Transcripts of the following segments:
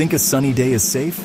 Think a sunny day is safe?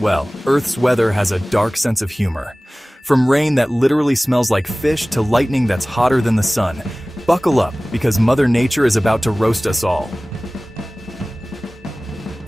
Well, Earth's weather has a dark sense of humor. From rain that literally smells like fish to lightning that's hotter than the sun. Buckle up, because Mother Nature is about to roast us all.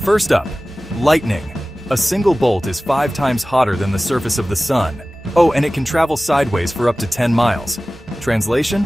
First up, lightning. A single bolt is five times hotter than the surface of the sun. Oh, and it can travel sideways for up to 10 miles. Translation?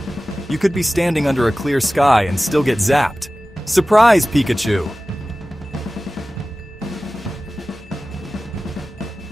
You could be standing under a clear sky and still get zapped. Surprise, Pikachu!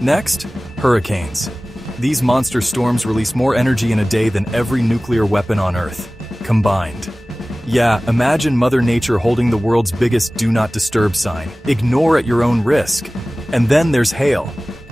Next, hurricanes. These monster storms release more energy in a day than every nuclear weapon on Earth, combined. Yeah, imagine Mother Nature holding the world's biggest do not disturb sign. Ignore at your own risk. And then there's hail.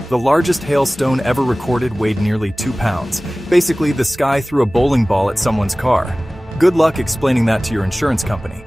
The largest hailstone ever recorded weighed nearly two pounds. Basically, the sky threw a bowling ball at someone's car. Good luck explaining that to your insurance company.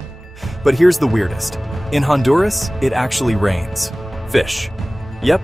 But here's the weirdest. In Honduras, it actually rains. Fish. Yep,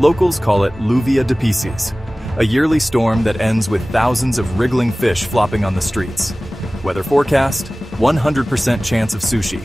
locals call it Lluvia de Peces, a yearly storm that ends with thousands of wriggling fish flopping on the streets. Weather forecast, 100% chance of sushi.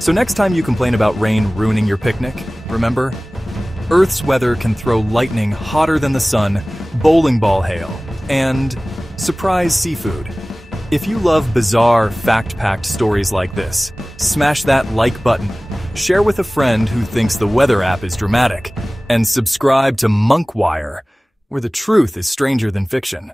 So next time you complain about rain ruining your picnic, remember, Earth's weather can throw lightning hotter than the sun, bowling ball hail, and surprise seafood. If you love bizarre, fact-packed stories like this, smash that like button, share with a friend who thinks the weather app is dramatic, and subscribe to Monkwire, where the truth is stranger than fiction.